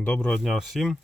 Доброго дня всім.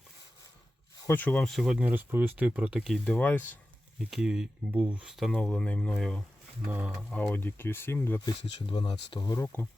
Хочу вам сьогодні розповісти про такий девайс, який був встановлений мною на Audi Q7 2012 року.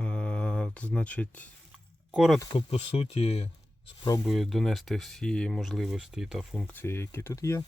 Е, значить, коротко по суті, спробую донести всі можливості та функції, які тут є.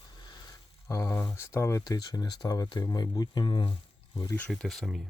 А ставити чи не ставити в майбутньому вирішуйте самі.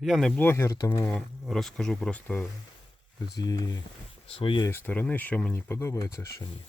Я не блогер, тому розкажу просто зі своєї сторони, що мені подобається, що ні.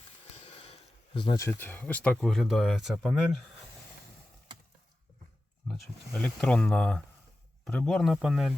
Значить, ось так виглядає ця панель. Значить, електронна приборна панель,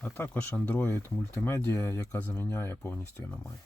а також Android мультимедіа, яка заміняє повністю MMI.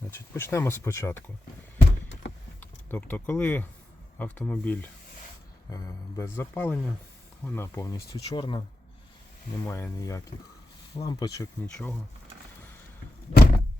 Значить, почнемо спочатку. Тобто, коли автомобіль е, без запалення, вона повністю чорна, немає ніяких лампочок, нічого.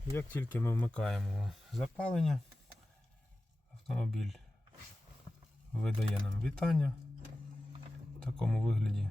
Як тільки ми вмикаємо запалення, автомобіль видає нам вітання в такому вигляді.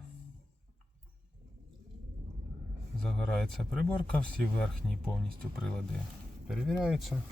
Загорається приборка, всі верхні повністю прилади перевіряються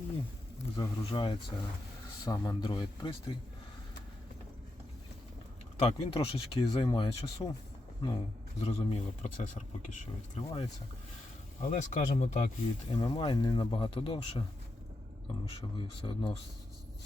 і загружається сам Android пристрій. Так, він трошечки займає часу. Ну, зрозуміло, процесор поки що відкривається. Але, скажімо так, від MMI не набагато довше, тому що ви все одно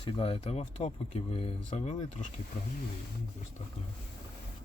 сідаєте в авто, поки ви завели, трошки прогріли і достатньо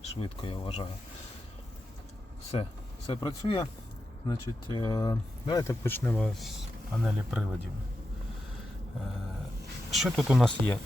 швидко, я вважаю. Все, все працює. Значить, е, давайте почнемо з панелі приладів. Е, Що тут у нас є?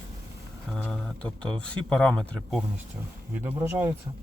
Е, Тобто всі параметри повністю відображаються.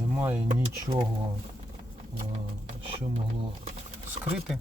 Немає нічого, що могло скрити.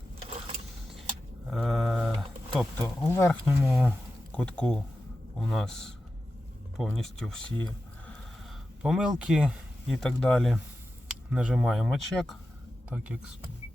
Е, Тобто у верхньому кутку у нас повністю всі помилки і так далі. Нажимаємо чек, так як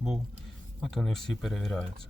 був. От вони всі перевіряються.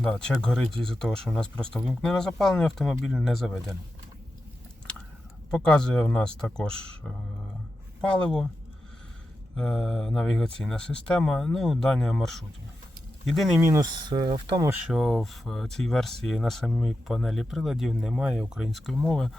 Да, чек горить із-за того, що у нас просто вимкнене запалення, автомобіль не заведений. Показує у нас також е, паливо, е, навігаційна система, ну, дані маршрутів. Єдиний мінус е, в тому, що в цій версії на самій панелі приладів немає української мови,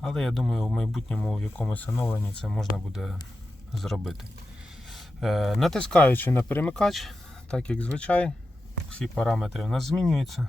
але я думаю, в майбутньому в якомусь оновленні це можна буде зробити. Е, Натискаючи на перемикач, так як звичай, всі параметри у нас змінюються.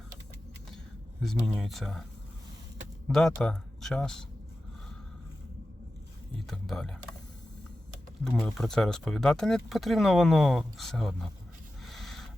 Змінюється дата, час і так далі. Думаю, про це розповідати не потрібно, воно все одно.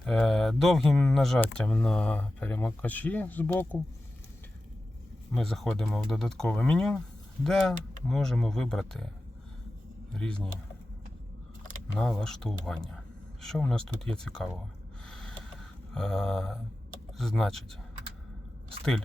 Е, Довгим нажаттям на перемикачі збоку ми заходимо в додаткове меню, де можемо вибрати різні налаштування. Що у нас тут є цікавого? Е, Значить, стиль.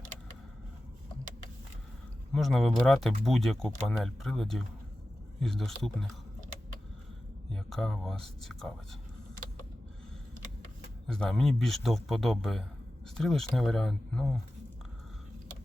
Можна вибирати будь-яку панель приладів із доступних, яка вас цікавить. Не знаю, мені більш до вподоби стрілочний варіант, ну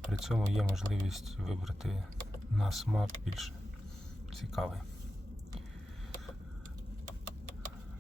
при цьому є можливість вибрати на смак більш цікавий.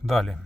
Далі.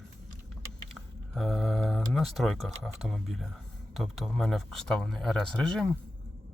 Е, настройках автомобіля. Тобто в мене вставлений RS режим.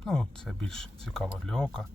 Ну, це більш цікаво для ока.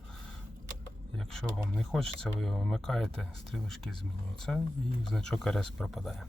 Якщо вам не хочеться, ви його вмикаєте, стрілочки змінюються і значок RS пропадає.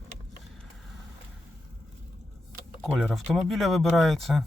Колір автомобіля вибирається.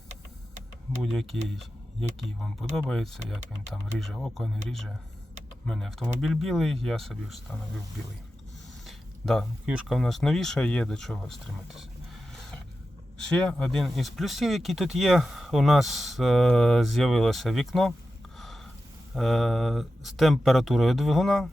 Будь-який, який вам подобається, як він там ріже око, не ріже. У мене автомобіль білий, я собі встановив білий. Да, кюшка у нас новіша, є до чого стриматися. Ще один із плюсів, який тут є, у нас е, з'явилося вікно з температурою двигуна,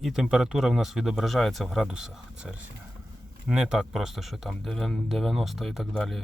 і температура у нас відображається в градусах Цельсія. Не так просто, що там 90 і так далі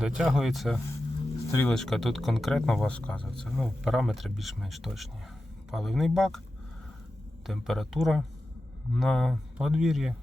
дотягується. Стрілочка тут конкретно у вас вказується. Ну, параметри більш-менш точні. Паливний бак, температура на подвір'ї,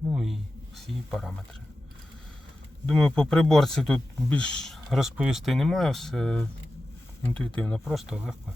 ну і всі параметри. Думаю, по приборці тут більш розповісти немає, все інтуїтивно, просто легко.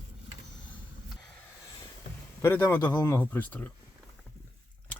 Перейдемо до головного пристрою.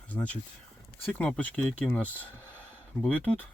Значить, всі кнопочки, які в нас були тут,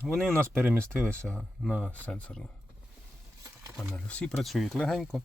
вони у нас перемістилися на сенсорну панель. Всі працюють легенько,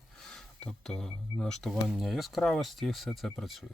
тобто налаштування яскравості, все це працює.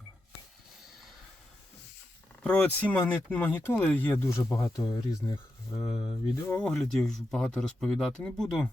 Про ці магніт- магнітоли є дуже багато різних е, відеооглядів, багато розповідати не буду.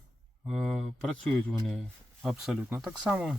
Е, працюють вони абсолютно так само.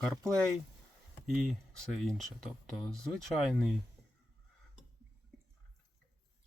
CarPlay і все інше. Тобто звичайний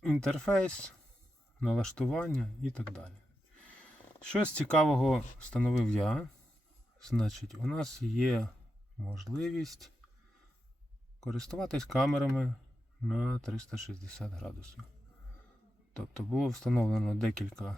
інтерфейс, налаштування і так далі. Щось цікавого встановив я. Значить, у нас є можливість користуватись камерами на 360 градусів. Тобто було встановлено декілька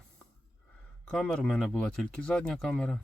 камер. У мене була тільки задня камера.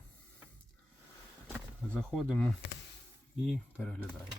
Заходимо і переглядаємо.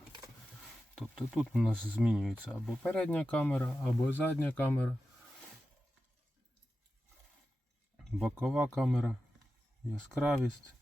Тобто тут у нас змінюється або передня камера, або задня камера, бокова камера, яскравість,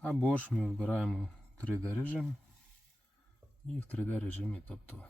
або ж ми вибираємо 3D режим і в 3D режимі, тобто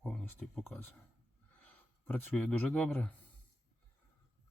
повністю показує. Працює дуже добре,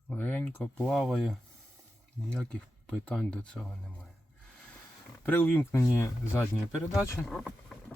легенько плаває, ніяких питань до цього немає. При увімкненні задньої передачі,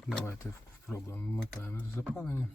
давайте спробуємо, вмикаємо запалення.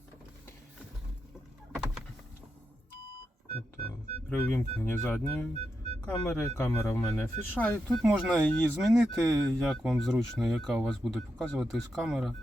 Тобто при увімкненні задньої камери, камера в мене фішає. Тут можна її змінити, як вам зручно, яка у вас буде показуватись камера.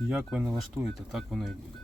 Як ви налаштуєте, так воно і буде.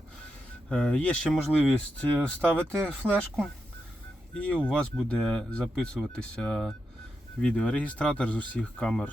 Е, Є ще можливість е, ставити флешку, і у вас буде записуватися відеорегістратор з усіх камер,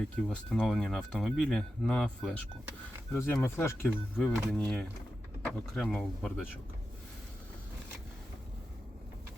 які встановлені на автомобілі, на флешку. Роз'єми флешки виведені окремо в бардачок.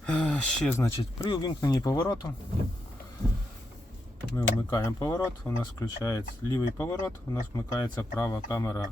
Е, Ще, значить, при увімкненні повороту ми вмикаємо поворот, у нас включається лівий поворот, у нас вмикається права камера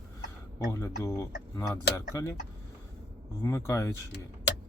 огляду на дзеркалі. Вмикаючи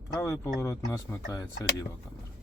правий поворот, у нас вмикається ліва камера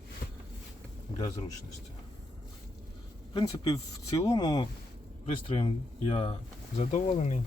для зручності. В принципі, в цілому пристроєм я задоволений.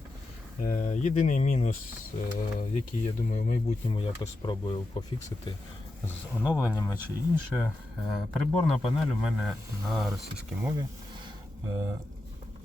Е, Єдиний мінус, е, який я думаю в майбутньому якось спробую пофіксити з оновленнями чи інше. е, Приборна панель у мене на російській мові.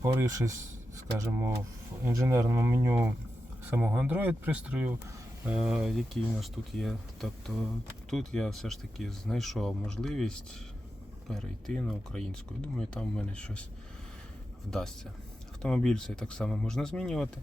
Порившись, скажімо, в інженерному меню самого Android пристрою, е, який у нас тут є. Тобто тут я все ж таки знайшов можливість перейти на українську. Думаю, там в мене щось вдасться. Автомобіль цей так само можна змінювати.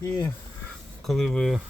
І коли ви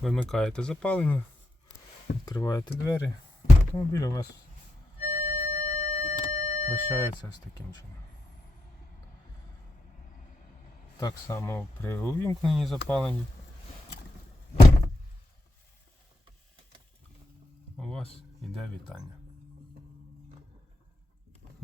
вимикаєте запалення, відкриваєте двері, автомобіль у вас прощається з таким чином. Так само при увімкненні запалення. У вас йде вітання.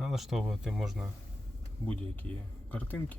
Налаштовувати можна будь-які картинки,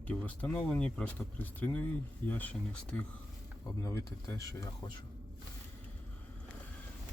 які встановлені, просто пристрій новий. Я ще не встиг обновити те, що я хочу.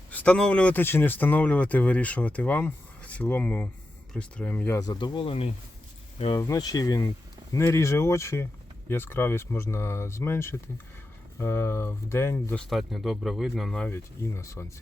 Встановлювати чи не встановлювати, вирішувати вам. В цілому пристроєм я задоволений. Е, Вночі він не ріже очі, яскравість можна зменшити. Е, В день достатньо добре видно навіть і на сонці.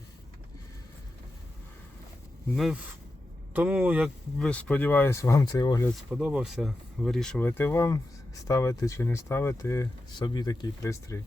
Тому, як би сподіваюся, вам цей огляд сподобався. Вирішувати вам, ставити чи не ставити собі такий пристрій.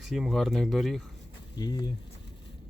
Всім гарних доріг і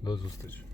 до зустрічі.